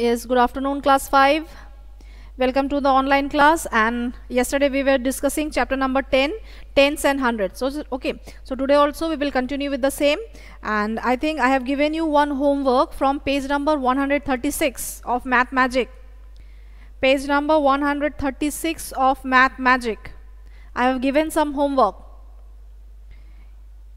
Yes, good afternoon, class 5. Welcome to the online class. And yesterday we were discussing chapter number 10, tenths and hundredths. So, okay, so today also we will continue with the same. And I think I have given you one homework from page number 136 of Math Magic. Page number 136 of Math Magic. I have given some homework.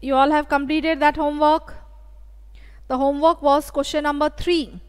You all have completed that homework? The homework was question number 3.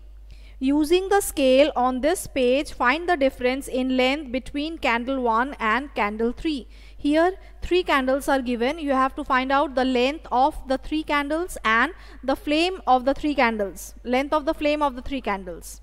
Using the scale on this page, find the difference in length between candle 1 and candle 3. Here, three candles are given. You have to find out the length of the three candles and the flame of the three candles. Length of the flame of the three candles.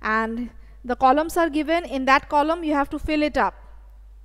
And the columns are given. In that column, you have to fill it up.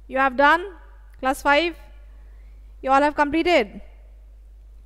You have done? Class 5? You all have completed?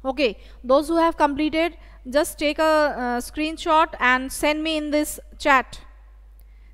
Okay, those who have completed, just take a uh, screenshot and send me in this chat.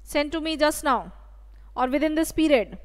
Send to me just now or within this period.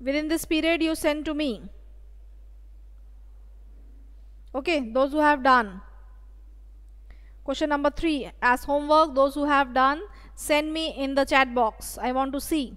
Within this period, you send to me. Okay, those who have done. Question number three, as homework, those who have done, send me in the chat box. I want to see.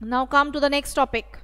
Now come to the next topic.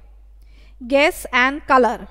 Guess and color.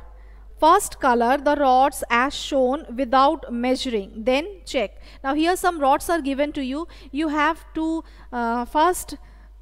First color the rods as shown without measuring. Then check. Now here some rods are given to you. You have to uh, first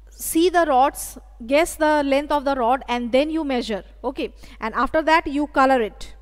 see the rods, guess the length of the rod and then you measure. Okay. And after that you color it.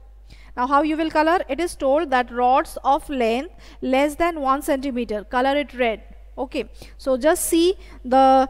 Now how you will color? It is told that rods of length less than 1 centimeter. Color it red. Okay. So just see the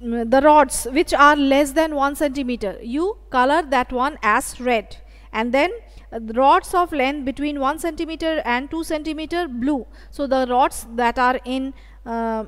the rods which are less than 1 centimeter. You color that one as red. And then uh, rods of length between 1 centimeter and 2 centimeter blue. So the rods that are in uh,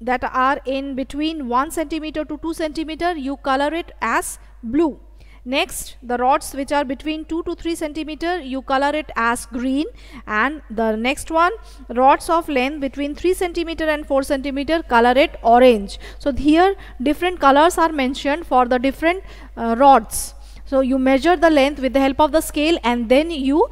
that are in between 1 centimeter to 2 centimeter you color it as blue Next, the rods which are between 2 to 3 centimeter, you color it as green. And the next one, rods of length between 3 centimeter and 4 centimeter, color it orange. So here, different colors are mentioned for the different uh, rods. So you measure the length with the help of the scale and then you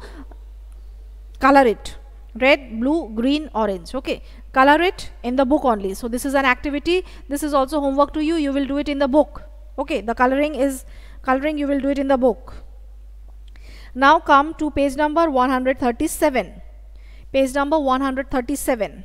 color it. Red, blue, green, orange. Okay. Color it in the book only. So this is an activity. This is also homework to you. You will do it in the book. Okay. The coloring is coloring you will do it in the book. Now come to page number 137 page number 137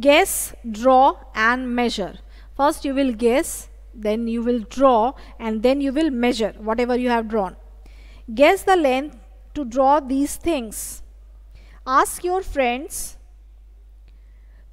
guess draw and measure. First you will guess then you will draw and then you will measure whatever you have drawn. Guess the length to draw these things. Ask your friends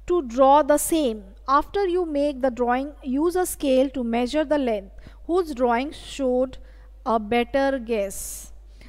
to draw the same. After you make the drawing use a scale to measure the length whose drawing showed a better guess.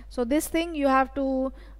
So this thing you have to,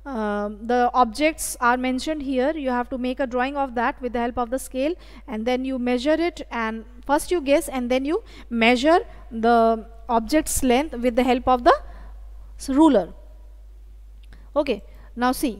um, the objects are mentioned here. You have to make a drawing of that with the help of the scale and then you measure it and first you guess and then you measure the object's length with the help of the ruler. Okay, now see.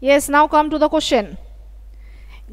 Yes, now come to the question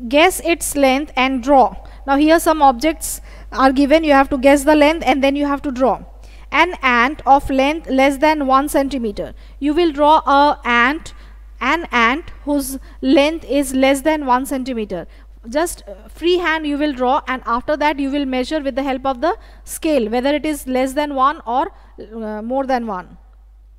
guess its length and draw. Now here some objects are given, you have to guess the length and then you have to draw. An ant of length less than 1 centimeter. You will draw a ant, an ant whose length is less than 1 centimeter. Just uh, free hand you will draw and after that you will measure with the help of the scale whether it is less than 1 or uh, more than 1.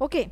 Okay.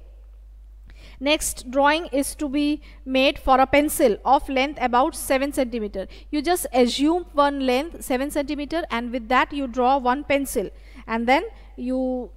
Next drawing is to be made for a pencil of length about 7 centimeter. You just assume one length 7 centimeter and with that you draw one pencil and then you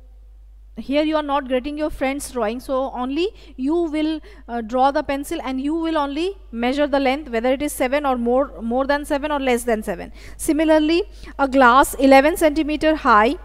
here you are not getting your friend's drawing so only you will uh, draw the pencil and you will only measure the length whether it is 7 or more more than 7 or less than 7 similarly a glass 11 centimeter high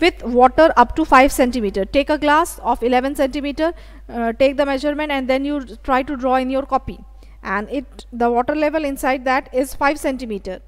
with water up to 5 centimeter. Take a glass of 11 centimeter, uh, take the measurement and then you try to draw in your copy. And it the water level inside that is 5 centimeter.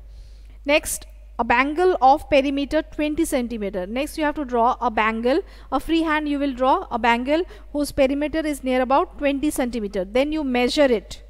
Next, a bangle of perimeter 20 centimeter. Next, you have to draw a bangle. A free hand you will draw a bangle whose perimeter is near about 20 centimeter. Then you measure it.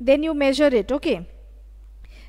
Then you measure it. Okay.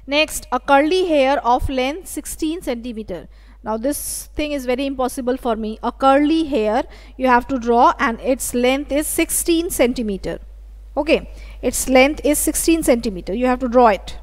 Next, a curly hair of length 16 centimeter. Now this thing is very impossible for me. A curly hair you have to draw and its length is 16 centimeter. Okay its length is 16 centimeter. You have to draw it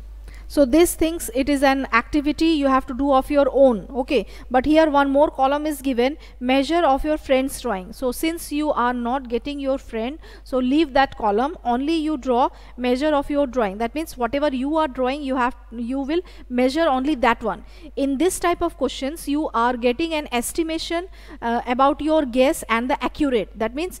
so these things it is an activity you have to do of your own okay? But here one more column is given measure of your friend's drawing. So since you are not getting your friend so leave that column only you draw measure of your drawing. That means whatever you are drawing you have you will measure only that one. In this type of questions you are getting an estimation uh, about your guess and the accurate. That means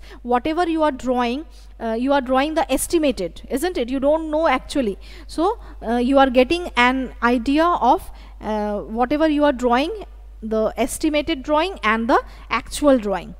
whatever you are drawing uh, you are drawing the estimated isn't it? You don't know actually. So uh, you are getting an idea of uh, whatever you are drawing the estimated drawing and the actual drawing.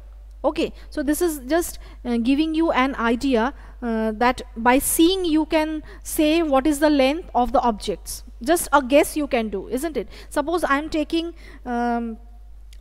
Okay so this is just uh, giving you an idea uh, that by seeing you can say what is the length of the objects. Just a guess you can do isn't it? Suppose I am taking um,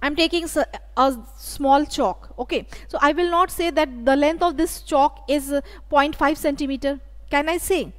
I'm taking a small chalk okay? So I will not say that the length of this chalk is uh, 0.5 centimeter. Can I say?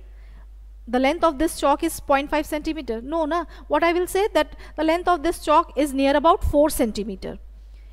The length of this chalk is 0.5 centimeter? No no what I will say that the length of this chalk is near about 4 centimeter.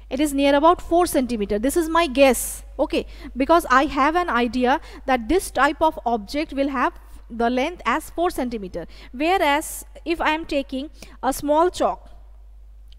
It is near about 4 centimeter. This is my guess okay? Because I have an idea that this type of object will have the length as 4 centimeter. Whereas if I am taking a small chalk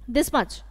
this much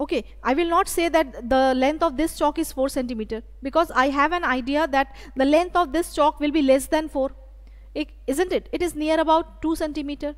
okay I will not say that the length of this chalk is 4 centimeter because I have an idea that the length of this chalk will be less than 4 is isn't it? It is near about 2 centimeter.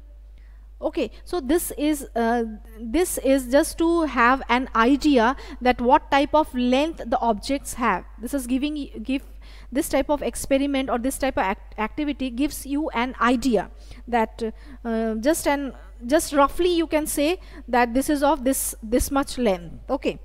Okay so this is uh, this is just to have an idea that what type of length the objects have. This is giving give this type of experiment or this type of act activity gives you an idea that uh, just an just roughly you can say that this is of this this much length. Okay.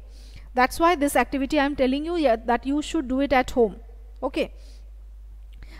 That's why this activity i'm telling you yeah, that you should do it at home. Okay.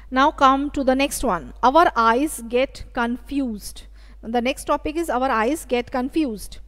Now come to the next one. Our eyes get confused. The next topic is our eyes get confused.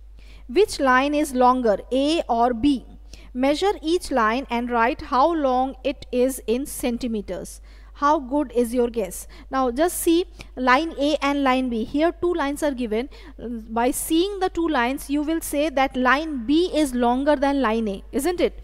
Which line is longer a or b measure each line and write how long it is in centimeters. How good is your guess? Now just see line A and line B. Here two lines are given. By seeing the two lines you will say that line B is longer than line A isn't it?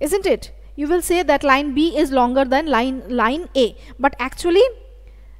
Isn't it? You will say that line B is longer than line line A. But actually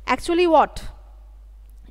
actually what?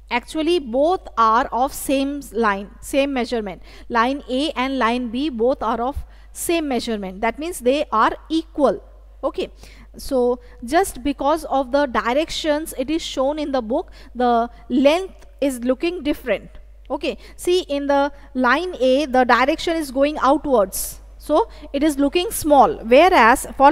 Actually both are of same line same measurement. Line A and line B both are of same measurement. That means they are equal. Okay. So just because of the directions it is shown in the book the length is looking different. Okay. See in the line a the direction is going outwards. So it is looking small. Whereas for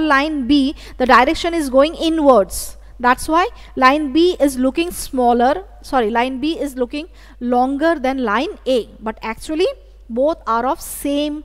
line b the direction is going inwards. That's why line b is looking smaller. Sorry line b is looking longer than line a. But actually both are of same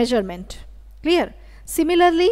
measurement clear similarly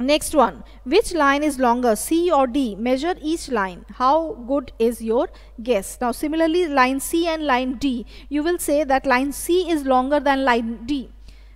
Next one, which line is longer, C or D? Measure each line. How good is your guess? Now similarly, line C and line D, you will say that line C is longer than line D.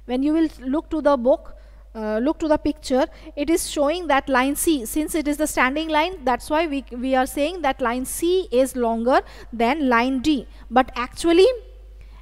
When you will look to the book, uh, look to the picture, it is showing that line C, since it is the standing line, that's why we, we are saying that line C is longer than line D. But actually,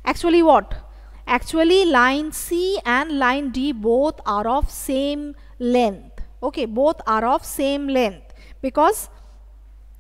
actually what? Actually line C and line D both are of same length. Okay both are of same length. Because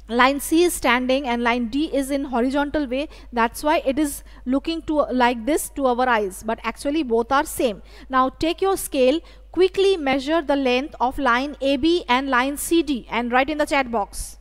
line C is standing and line D is in horizontal way that's why it is looking to like this to our eyes. But actually both are same. Now take your scale. Quickly measure the length of line AB and line CD and write in the chat box.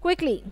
Quickly.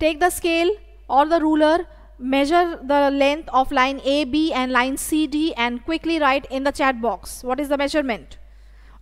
Take the scale or the ruler measure the length of line AB and line CD and quickly write in the chat box. What is the measurement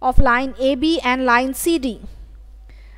of line AB and line CD?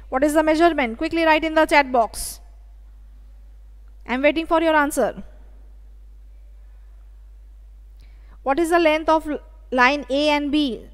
What is the measurement? Quickly write in the chat box. I'm waiting for your answer. What is the length of line A and B?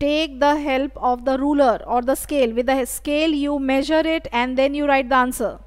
Take the help of the ruler or the scale. With the scale you measure it and then you write the answer.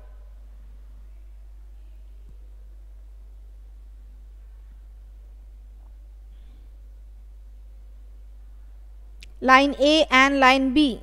line A and line B.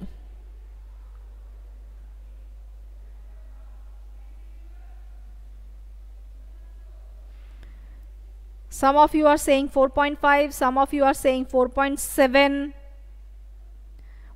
Some of you are saying 4.5, some of you are saying 4.7.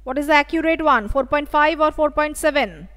What is the accurate one, 4.5 or 4.7?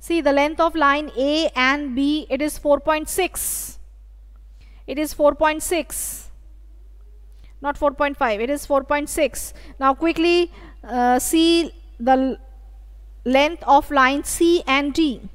See the length of line A and B, it is 4.6. It is 4.6 not 4.5 it is 4.6 now quickly uh, see the length of line C and D.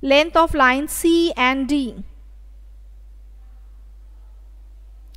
Length of line C and D.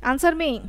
Answer me.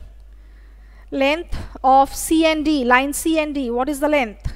Length of C and D line C and D what is the length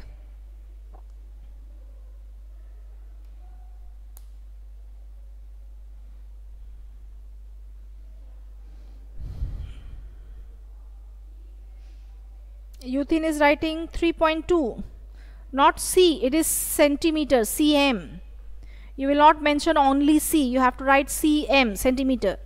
Yuthin is writing 3.2 not C it is centimeter cm you will not mention only C you have to write cm centimeter.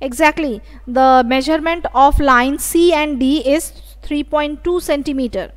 Exactly the measurement of line C and D is 3.2 centimeter.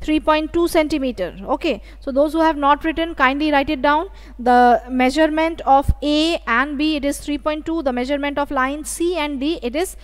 3.2 centimeter okay. So those who have not written kindly write it down. The measurement of A and B it is 3.2 the measurement of line C and D it is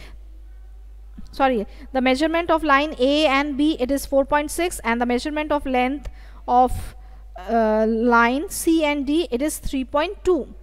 sorry the measurement of line A and B it is 4.6 and the measurement of length of uh, line C and D it is 3.2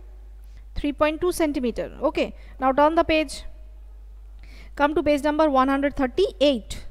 3.2 centimeter. Okay now turn the page. Come to page number 138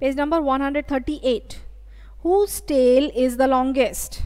page number 138 whose tail is the longest?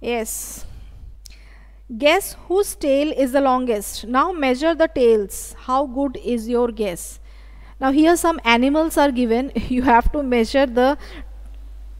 Yes Guess whose tail is the longest. Now measure the tails. How good is your guess? Now here some animals are given. You have to measure the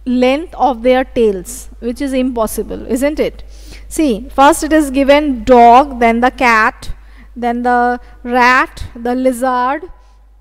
length of their tails which is impossible isn't it see first it is given dog then the cat then the rat the lizard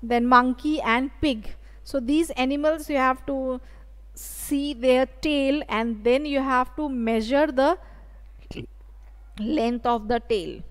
then monkey and pig so these animals you have to see their tail and then you have to measure the length of the tail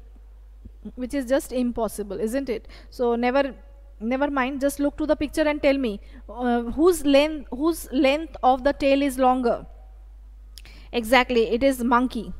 which is just impossible isn't it? So never never mind just look to the picture and tell me uh, whose length whose length of the tail is longer? Exactly it is monkey.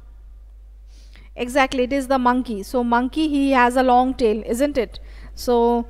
Exactly it is the monkey. So monkey he has a long tail isn't it? So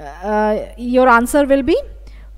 uh, your answer will be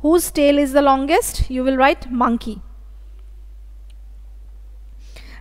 whose tail is the longest? You will write monkey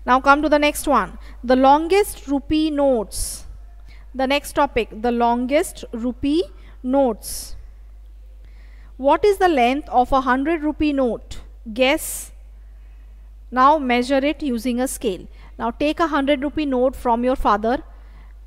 now come to the next one. The longest rupee notes. The next topic, the longest rupee notes. What is the length of a 100 rupee note? Guess. Now measure it using a scale. Now take a 100 rupee note from your father.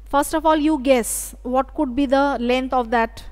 First of all you guess what could be the length of that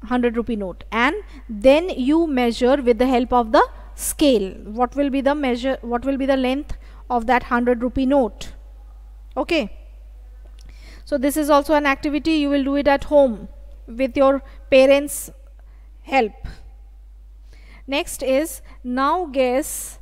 100 rupee note and then you measure with the help of the scale what will be the measure what will be the length of that 100 rupee note. Okay? So this is also an activity you will do it at home with your parents help. Next is now guess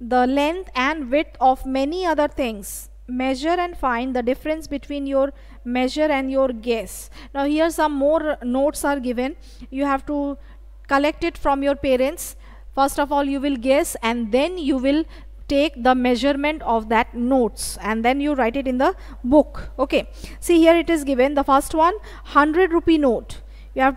the length and width of many other things. Measure and find the difference between your measure and your guess. Now here some more notes are given. You have to collect it from your parents. First of all you will guess and then you will take the measurement of that notes and then you write it in the book. Okay. See here it is given the first one 100 rupee note. You have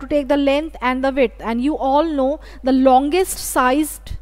to take the length and the width. And you all know the longest sized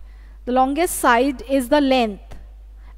the longest side is the length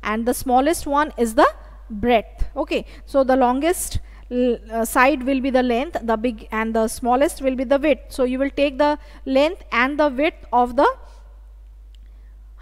and the smallest one is the breadth. Okay. So the longest uh, side will be the length the big and the smallest will be the width. So you will take the length and the width of the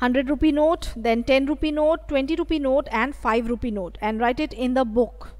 100 rupee note, then 10 rupee note, 20 rupee note and 5 rupee note and write it in the book.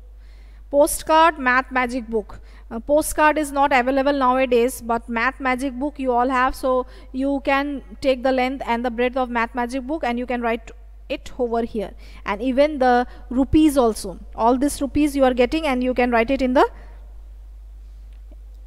Postcard, math magic book. Uh, postcard is not available nowadays but math magic book you all have so you can take the length and the breadth of math magic book and you can write it over here. And even the rupees also. All these rupees you are getting and you can write it in the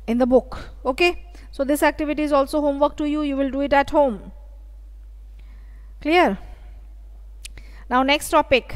in the book. Okay? So this activity is also homework to you. You will do it at home clear? Now next topic.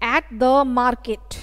At the market.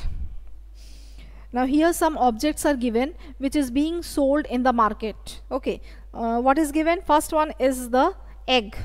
Now here some objects are given which is being sold in the market. Okay uh, what is given? First one is the egg.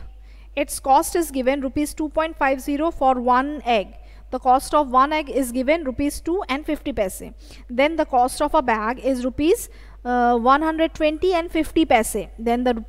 Its cost is given rupees 2.50 for one egg. The cost of one egg is given rupees 2 and 50 paise. Then the cost of a bag is rupees uh, 120 and 50 paise. Then the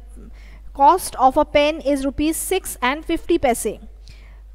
cost of a pen is rupees 6 and 50 paise.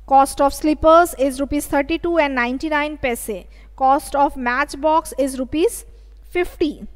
Cost of slippers is rupees 32 and 99 paise. Cost of matchbox is rupees 50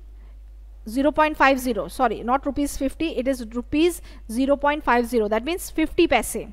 0.50 sorry not rupees 50 it is rupees 0.50 that means 50 paise.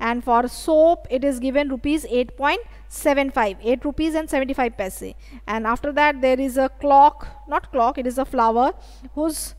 And for soap it is given rupees 8.75 8 rupees and 75 paise. And after that there is a clock not clock it is a flower whose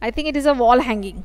I think it is a wall hanging.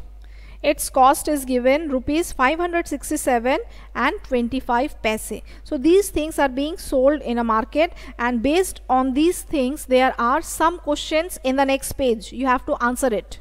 Its cost is given rupees 567 and 25 paise. So these things are being sold in a market and based on these things there are some questions in the next page. You have to answer it.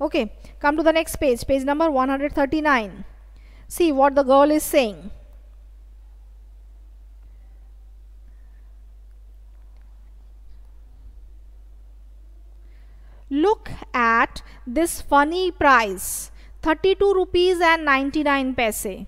Okay come to the next page page number 139 see what the girl is saying look at this funny price 32 rupees and 99 paise.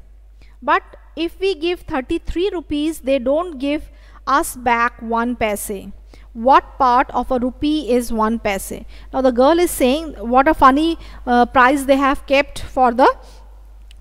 But if we give 33 rupees they don't give us back 1 paise. What part of a rupee is 1 paise? Now the girl is saying what a funny uh, price they have kept for the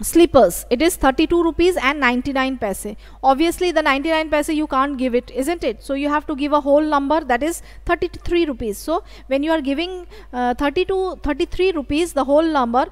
slippers. It is 32 rupees and 99 paise. Obviously the 99 paise you can't give it isn't it? So you have to give a whole number that is 33 rupees. So when you are giving uh, 32 33 rupees the whole number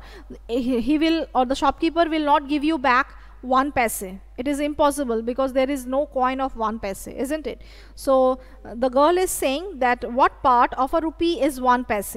he, he will or the shopkeeper will not give you back one paise. It is impossible because there is no coin of one paise isn't it? So the girl is saying that what part of a rupee is one paise?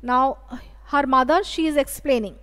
Now her mother she is explaining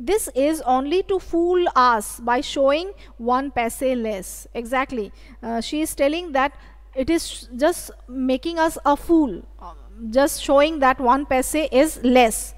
this is only to fool us by showing one paise less. Exactly. Uh, she is telling that it is just making us a fool. Just showing that one paise is less.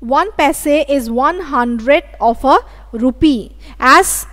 One paise is one hundred of a rupee. As,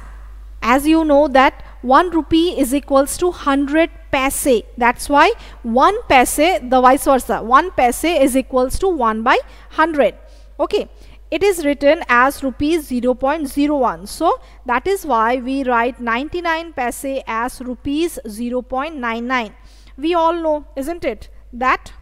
as you know that 1 rupee is equals to 100 paise. That's why 1 paise, the vice versa, 1 paise is equals to 1 by 100. Okay it is written as rupees 0.01 so that is why we write 99 paise as rupees 0.99 we all know isn't it that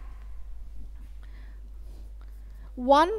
1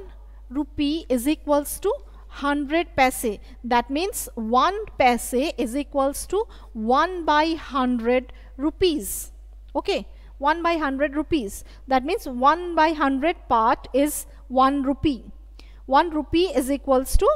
rupee is equals to 100 paise. That means 1 paise is equals to 1 by 100 rupees. Okay 1 by 100 rupees. That means 1 by 100 part is 1 rupee 1 rupee is equals to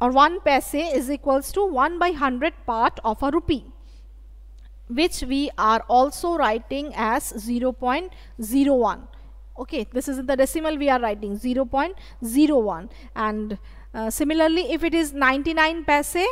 or 1 paise is equals to 1 by 100 part of a rupee which we are also writing as 0.01 okay this is the decimal we are writing 0.01 and uh, similarly if it is 99 paise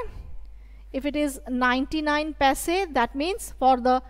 if it is 99 paise that means for the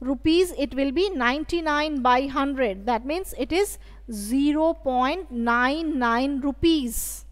rupees it will be 99 by 100 that means it is 0.99 rupees.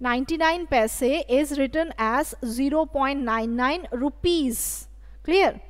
99 paise is written as 0.99 rupees. Clear?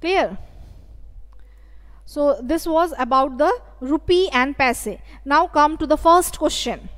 Clear? So this was about the rupee and paise. Now come to the first question.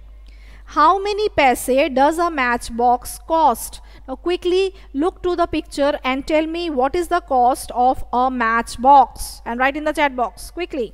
How many paise does a matchbox cost now quickly look to the picture and tell me what is the cost of a matchbox and write in the chat box quickly.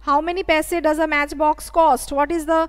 How many paise does a matchbox cost? What is the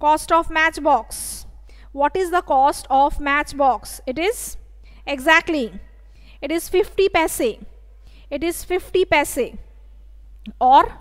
cost of matchbox? What is the cost of matchbox? It is exactly it is 50 paise. It is 50 paise or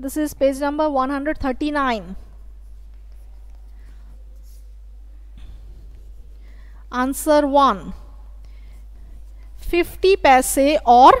This is page number 139. Answer 1. 50 paise or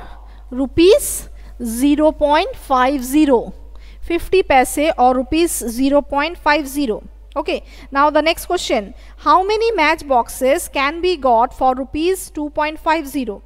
rupees 0.50. 50 paise or rupees 0.50. Okay, now the next question. How many matchboxes can be got for rupees 2.50?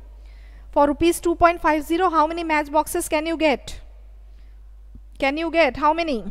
For rupees 2.50, how many matchboxes can you get? Can you get how many?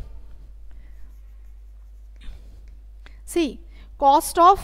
See, cost of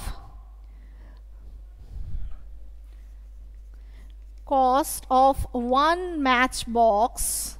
cost of one matchbox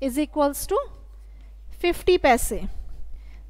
is equals to 50 paise.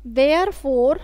Therefore,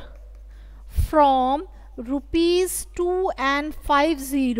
from rupees 2 and 50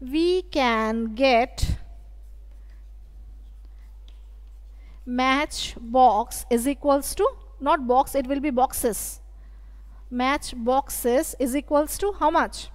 we can get match box is equals to not box it will be boxes. Match boxes is equals to how much?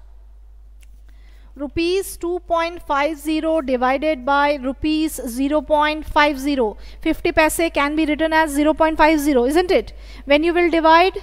Rupees 2.50 divided by rupees 0.50 50 paise can be written as 0.50 isn't it? When you will divide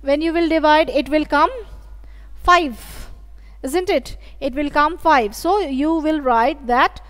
when you will divide it will come 5 isn't it? It will come 5 so you will write that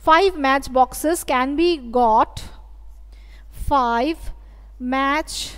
5 match boxes can be got. 5 match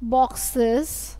boxes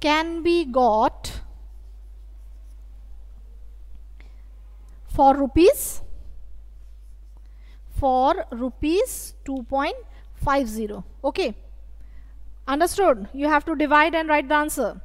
can be got for rupees for rupees 2.50 okay. Understood. You have to divide and write the answer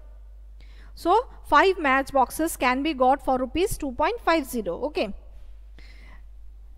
so 5 match boxes can be got for rupees 2.50 okay.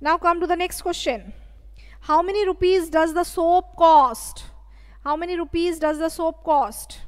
Now come to the next question. How many rupees does the soap cost? How many rupees does the soap cost?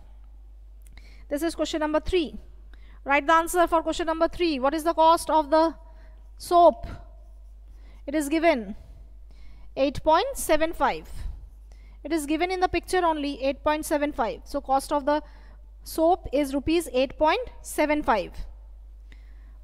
This is question number 3 write the answer for question number 3 what is the cost of the soap? It is given 8.75 it is given in the picture only 8.75 so cost of the soap is rupees 8.75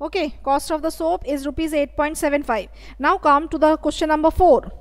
okay cost of the soap is rupees 8.75 now come to the question number 4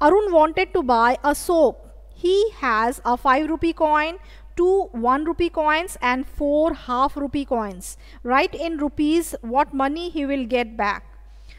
Arun wanted to buy a soap. He has a 5 rupee coin two 1 rupee coins and 4 half rupee coins. Write in rupees what money he will get back.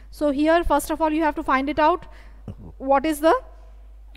So here first of all you have to find it out. What is the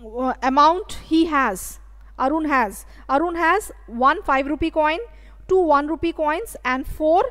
uh, amount he has? Arun has. Arun has one 5 rupee coin, two 1 rupee coins and four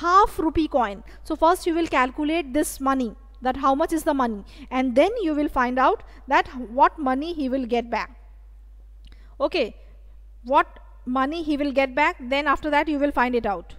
half rupee coin. So first you will calculate this money that how much is the money and then you will find out that what money he will get back. Okay, what money he will get back then after that you will find it out.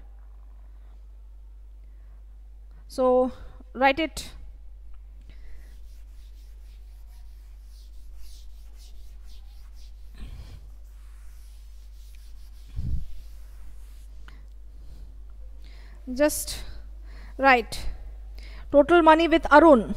So write it just write total money with Arun.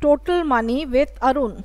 Total money with Arun.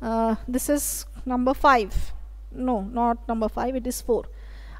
Uh, this is number 5 no not number 5 it is 4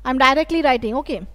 I'm directly writing okay.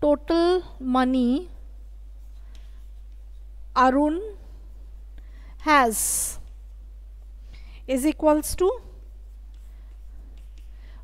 Total money Arun has is equals to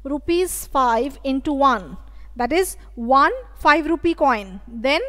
rupees 5 into 1 that is 1 5 rupee coin. Then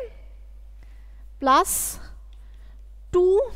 plus 2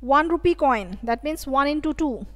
1 rupee coin. That means 1 into 2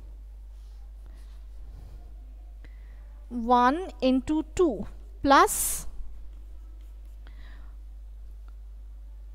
1 into 2 plus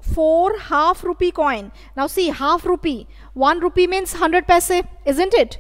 4 half rupee coin. Now see half rupee. 1 rupee means 100 paise isn't it?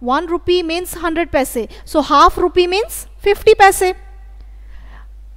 1 rupee means 100 paise. So half rupee means 50 paise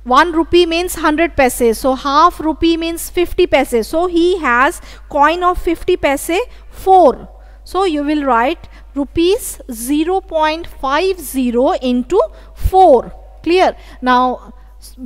1 rupee means 100 paise so half rupee means 50 paise. So he has coin of 50 paise 4 so you will write rupees 0.50 into 4 clear? Now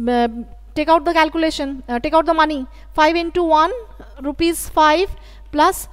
uh, take out the calculation uh, take out the money. 5 into 1 rupees 5 plus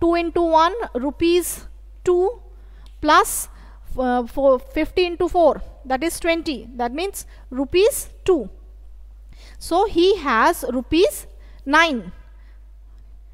2 into 1 rupees 2 plus uh, 50 into 4 that is 20 that means rupees 2 so he has rupees 9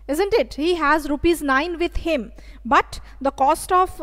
isn't it? He has rupees 9 with him. But the cost of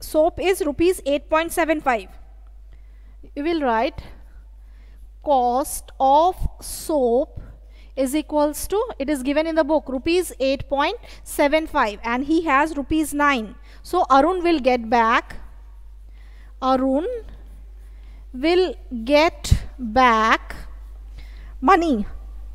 soap is rupees 8.75 you will write cost of soap is equals to it is given in the book rupees 8.75 and he has rupees 9 so Arun will get back. Arun will get back money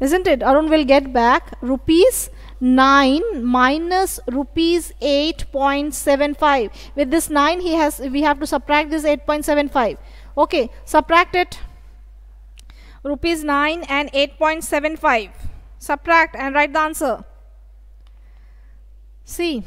isn't it? Arun will get back rupees 9 minus rupees 8.75 with this 9 he has we have to subtract this 8.75 okay subtract it. Rupees 9 and 8.75 subtract and write the answer. See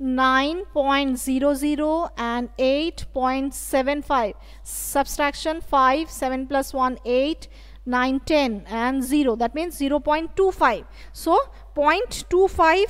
9.00 and 8.75 subtraction 5 7 plus 1 8 9 10 and 0 that means 0 0.25 so 0.25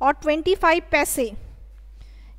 or 25 paise.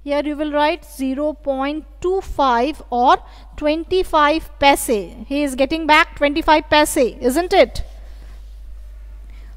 Here you will write 0 0.25 or 25 paise. He is getting back 25 paise isn't it?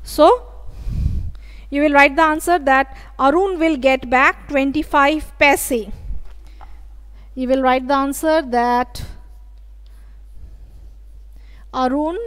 So you will write the answer that Arun will get back 25 paise. You will write the answer that Arun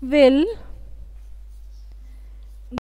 will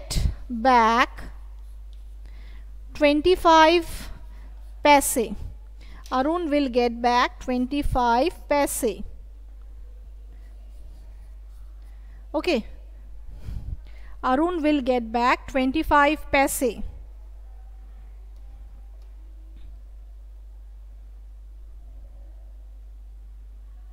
get back 25 paise. Arun will get back 25 paise. Okay. Arun will get back 25 paise.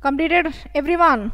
Completed everyone?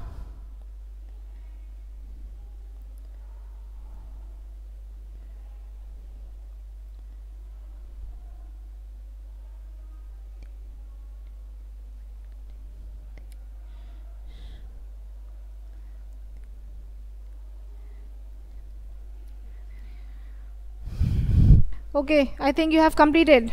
Okay I think you have completed.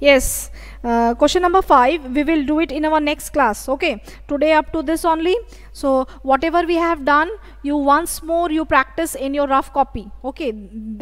Yes uh, question number 5 we will do it in our next class okay? Today up to this only. So whatever we have done you once more you practice in your rough copy okay?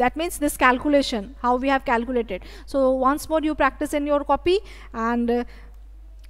That means this calculation how we have calculated. So once more you practice in your copy and uh,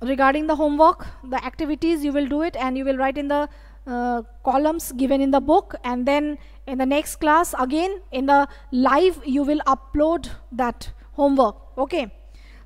regarding the homework the activities you will do it and you will write in the uh, columns given in the book and then in the next class again in the live you will upload that homework. Okay.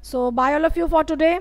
So bye all of you for today